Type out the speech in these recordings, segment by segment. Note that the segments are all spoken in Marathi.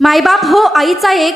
मायबाप हो आईचा एक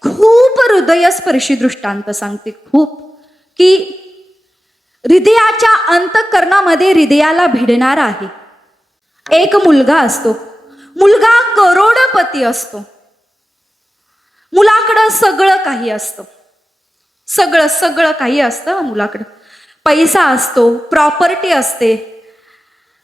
खूप हृदयस्पर्शी दृष्टांत सांगते खूप. की हृदयाच्या अंतकरणामध्ये हृदयाला भिडणार आहे. एक मुलगा असतो. मुलगा करोडपती असतो. मुलाकडं सगळं काही असतं. सगळं सगळं काही असतं मुलाकडं. पैसा असतो प्रॉपर्टी असते.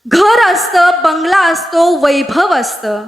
घर असतं बंगला असतो वैभव असतं.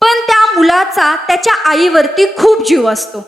पण त्या मुलाचा त्याच्या आईवरती खूप जीव असतो.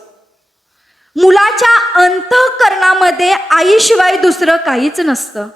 मुलाच्या अंतःकरणामध्ये आईशिवाय दुसरं काहीच नसतं.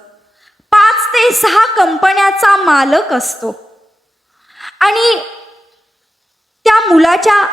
पाच ते सहा कंपन्याचा मालक असतो. आणि त्या मुलाच्या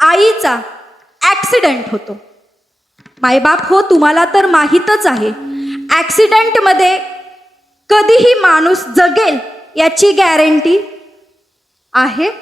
आईचा ॲक्सिडेंट होतो. मायबाप हो तुम्हाला तर माहीतच आहे. ॲक्सिडेंटमध्ये कधीही माणूस जगेल याची गॅरंटी आहे.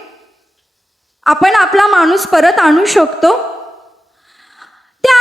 आपण आपला माणूस परत आणू शकतो? त्या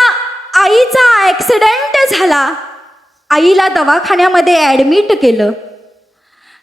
आईचा ॲक्सिडेंट झाला. आईला दवाखान्यामध्ये ॲडमिट केलं.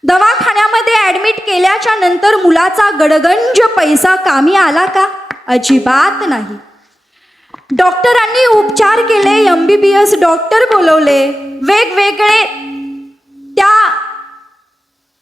दवाखान्यामध्ये ॲडमिट केल्याच्यानंतर मुलाचा गडगंज पैसा कामी आला का? अजिबात नाही. डॉक्टरांनी उपचार केले M B B S doctor बोलवले. वेगवेगळे त्या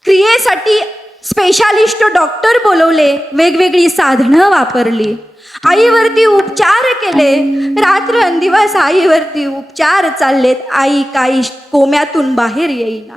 क्रियेसाठी स्पेशालिस्ट डॉक्टर बोलवले वेगवेगळी साधनं वापरली. आईवरती उपचार केले. रात्रंदिवस आईवरती उपचार चाललेत. आई काही कोम्यातून बाहेर येईना.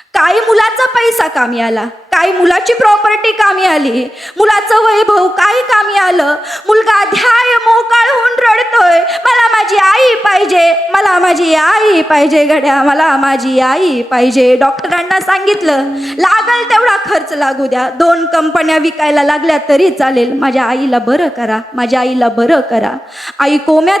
काही मुलाचा पैसा कामी आला. काही मुलाची प्रॉपर्टी कामी आली. मुलाचं वैभव काही कामी आलं. मुलगा ध्याय मोकाळ होऊन रडतोय. मला माझी आई पाहिजे. मला माझी आई पाहिजे गड्या. मला माझी आई पाहिजे. डॉक्टरांना सांगितलं. लागल तेवढा खर्च लागू द्या. दोन कंपन्या विकायला लागल्या तरी चालेल. माझ्या आईला बरं करा. माझ्या आईला बरं करा. आई कोम्यात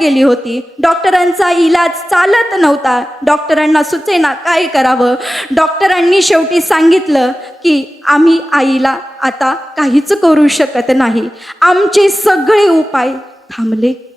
गेली होती. डॉक्टरांचा इलाज चालत नव्हता. डॉक्टरांना सुचेना काय करावं? डॉक्टरांनी शेवटी सांगितलं की आम्ही आईला आता काहीच करू शकत नाही. आमचे सगळे उपाय थांबले.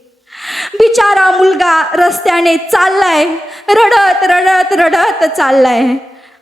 बिचारा मुलगा रस्त्याने चाललाय. रडत रडत रडत चाललाय.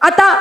आता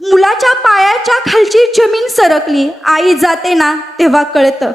मुलाच्या पायाच्या खालची जमीन सरकली. आई जाते ना तेव्हा कळतं.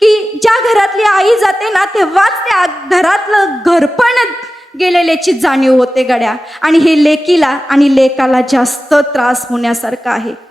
की ज्या घरातली आई जाते ना तेव्हाच त्या घरातलं घरपण गेलेल्याची जाणीव होते गड्या. आणि हे लेकीला आणि लेकाला जास्त त्रास होण्यासारखं आहे.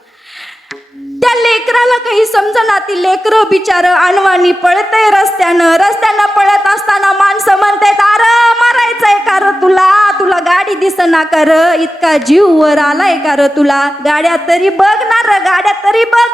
त्या लेकराला काही समजना ती लेकरं बिचार अनवाणी पळतय रस्त्यानं. रस्त्यानं पळत असताना माणसं म्हणतायत अर मारायचंय का र तुला? तुला गाडी दिसना कर इतका जीव वर आलाय का र तुला? गाड्या तरी बघ ना र गाड्या तरी बघ.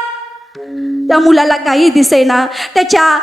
त्या मुलाला काही दिसेना. त्याच्या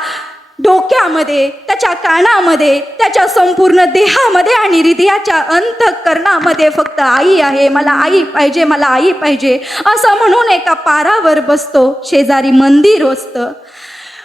डोक्यामध्ये त्याच्या कानामध्ये त्याच्या संपूर्ण देहामध्ये आणि हृदयाच्या अंतकरणामध्ये फक्त आई आहे. मला आई पाहिजे मला आई पाहिजे. असं म्हणून एका पारावर बसतो. शेजारी मंदिर असतं.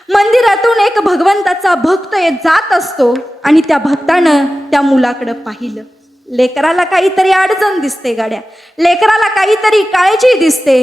मंदिरातून एक भगवंताचा भक्त एक जात असतो आणि त्या भक्तानं त्या मुलाकडं पाहिलं. लेकराला काहीतरी अडचण दिसते गाड्या. लेकराला काहीतरी काळजी दिसते.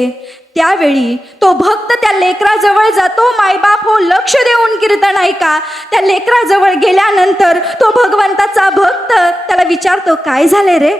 त्यावेळी तो भक्त त्या लेकराजवळ जातो मायबाप हो लक्ष देऊन कीर्तन ऐका. त्या लेकराजवळ गेल्यानंतर तो भगवंताचा भक्त त्याला विचारतो काय झाले रे?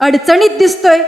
अडचणीत दिसतोय.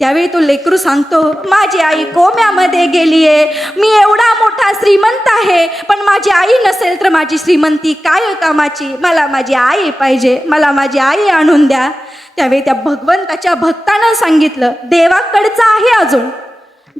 त्यावेळी तो लेकरू सांगतो माझी आई कोम्यामध्ये गेली आहे मी एवढा मोठा श्रीमंत आहे पण माझी आई नसेल तर माझी श्रीमंती काय हो कामाची? मला माझी आई पाहिजे. मला माझी आई आणून द्या. त्यावेळी त्या भगवंताच्या भक्तानं सांगितलं देवाकडचं आहे अजून.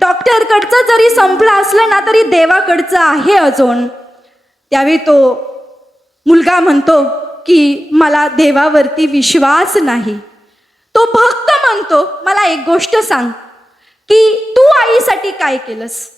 डॉक्टरकडचं जरी संपलं असलं ना तरी देवाकडचं आहे अजून. त्यावेळी तो मुलगा म्हणतो की मला देवावरती विश्वास नाही. तो भक्त म्हणतो मला एक गोष्ट सांग की तू आईसाठी काय केलंस?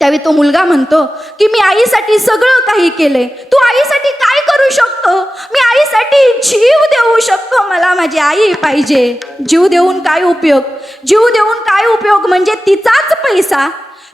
त्यावेळी तो मुलगा म्हणतो की मी आईसाठी सगळं काही केलंय. तू आईसाठी काय करू शकतो? मी आईसाठी जीव देऊ शकतो? मला माझी आई पाहिजे. जीव देऊन काय उपयोग? जीव देऊन काय उपयोग म्हणजे तिचाच पैसा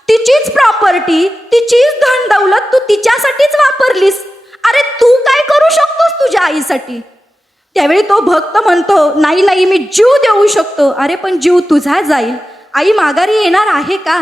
तिचीच प्रॉपर्टी तिचीच धन दौलत तू तिच्यासाठीच वापरलीस. अरे तू काय करू शकतोस तुझ्या आईसाठी? त्यावेळी तो भक्त म्हणतो नाही नाही मी जीव देऊ शकतो. अरे पण जीव तुझा जाईल. आई माघारी येणार आहे का?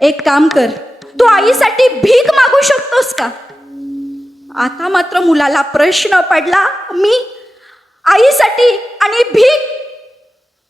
एक काम कर. तू आईसाठी भीक मागू शकतोस का? आता मात्र मुलाला प्रश्न पडला मी आईसाठी आणि भीक.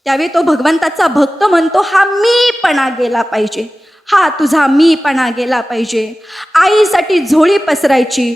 त्यावेळी तो भगवंताचा भक्त म्हणतो हा मीपणा गेला पाहिजे. हा तुझा मीपणा गेला पाहिजे. आईसाठी झोळी पसरायची.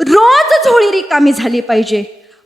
रोज झोळी रिकामी झाली पाहिजे.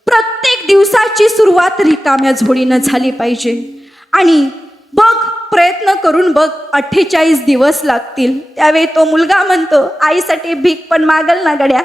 प्रत्येक दिवसाची सुरुवात रिकाम्या झोळीनं झाली पाहिजे. आणि बघ प्रयत्न करून बघ अठ्ठेचाळीस दिवस लागतील. त्यावेळी तो मुलगा म्हणतो आईसाठी भीक पण मागल ना गड्या.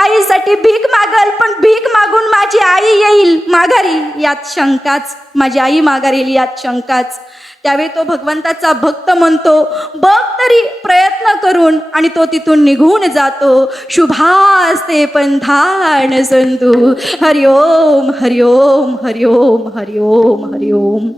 आईसाठी भीक मागल पण भीक मागून माझी आई येईल माघारी. यात शंकाच माझी आई माघारी येईल यात शंकाच. त्यावेळी तो भगवंताचा भक्त म्हणतो बघ तरी प्रयत्न करून. आणि तो तिथून निघून जातो. शुभास्ते धान संतू हरिओम हरिओम हरिओम हरिओम हरिओम.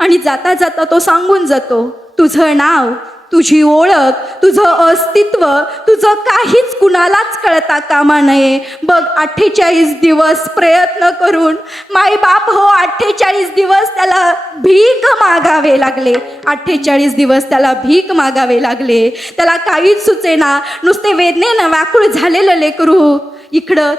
आणि जाता जाता तो सांगून जातो तुझं नाव तुझी ओळख तुझं अस्तित्व तुझं काहीच कुणालाच कळता कामा नये. बघ अठ्ठेचाळीस दिवस प्रयत्न करून माय बाप हो अठ्ठेचाळीस दिवस त्याला भीक मागावे लागले. अठ्ठेचाळीस दिवस त्याला भीक मागावे लागले. त्याला काहीच सुचेना. नुसते वेदनेनं व्याकुळ झालेलं लेकरू इकडं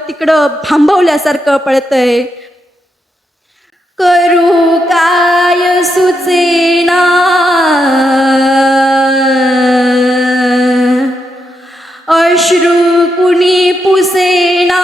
तिकडं थांबवल्यासारखं पडतंय काय सुचेना अश्रू कुणी पुसेना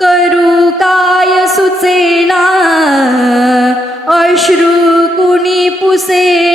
करू काय सुचेना अश्रू कुणी पुसेना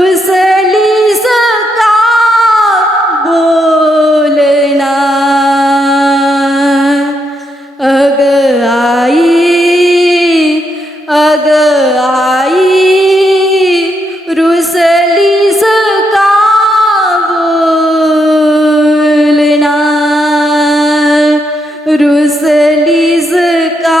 रुसलीज का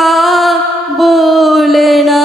बोलना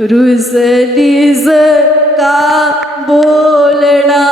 रुसलीज का बोलना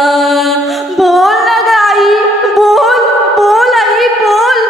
बोल ना ग आई बोल बोल आई बोल.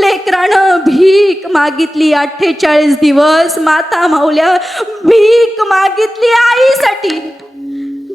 लेकरानं भीक मागितली अठ्ठेचाळीस दिवस माता माऊल्या भीक मागितली आईसाठी.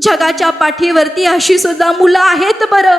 जगाच्या पाठीवरती अशी सुद्धा मुलं आहेत बरं.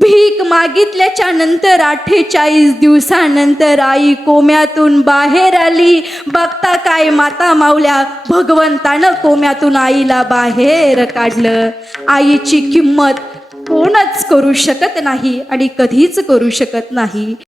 भीक मागितल्याच्या नंतर अठ्ठेचाळीस दिवसानंतर आई कोम्यातून बाहेर आली. बघता काय माता मावल्या भगवंतानं कोम्यातून आईला बाहेर काढलं. आईची किंमत कोणच करू शकत नाही आणि कधीच करू शकत नाही.